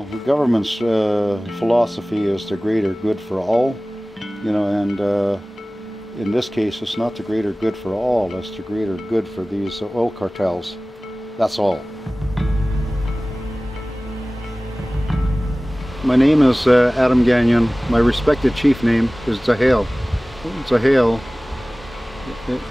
the government's uh, philosophy is the greater good for all, you know, and uh, in this case, it's not the greater good for all, it's the greater good for these oil cartels. That's all. My name is uh, Adam Gagnon. My respected chief name is Zahale. Zahale,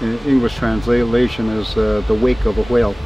in English translation, is uh, the wake of a whale.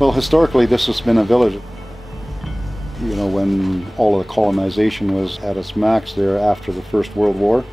Well, historically, this has been a village you know, when all of the colonization was at its max there after the First World War,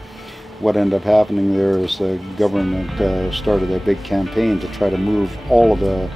what ended up happening there is the government uh, started a big campaign to try to move all of the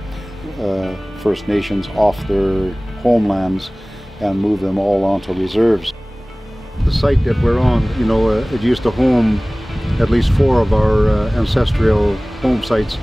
uh, First Nations off their homelands and move them all onto reserves. The site that we're on, you know, uh, it used to home at least four of our uh, ancestral home sites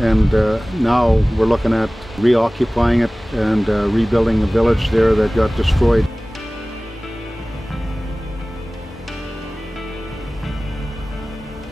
and uh, now we're looking at reoccupying it and uh, rebuilding the village there that got destroyed.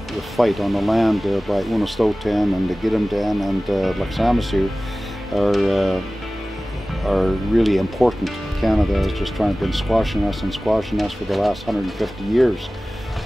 The fight on the land by Unistoten and the Gidimt'en and uh, Likhts'amisyu are, uh, are really important. Canada has just trying to been squashing us and squashing us for the last 150 years,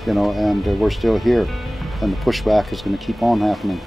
you know, and uh, we're still here. And the pushback is going to keep on happening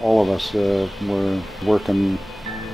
all of us uh, were working,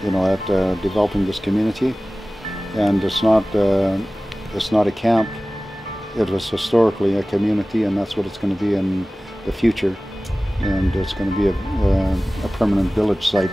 you know, at uh, developing this community, and it's not uh, it's not a camp. It was historically a community, and that's what it's going to be in the future, and it's going to be a, uh, a permanent village site.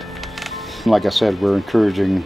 Like I said, we're encouraging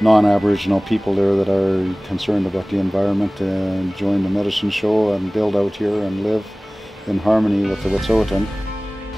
non-Aboriginal people there that are concerned about the environment to join the medicine show and build out here and live in harmony with the Wet'suwet'en.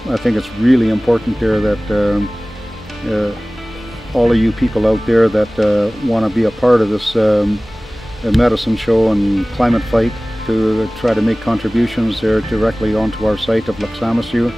I think it's really important there that um, uh, all of you people out there that uh, want to be a part of this um, medicine show and climate fight to try to make contributions there directly onto our site of Likhts'amisyu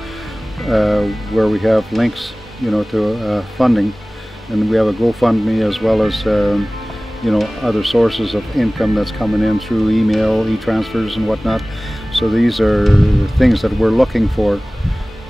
uh, where we have links you know to uh, funding and we have a GoFundMe as well as um, you know other sources of income that's coming in through email, e-transfers and whatnot. So these are things that we're looking for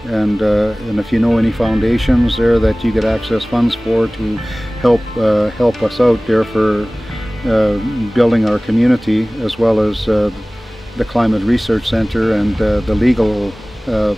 and uh, and if you know any foundations there that you could access funds for to help uh, help us out there for uh, building our community as well as uh, the Climate Research Center and uh, the legal uh,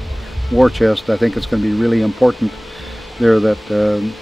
war chest I think it's going to be really important there that um,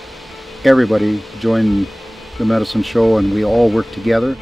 everybody join the medicine show and we all work together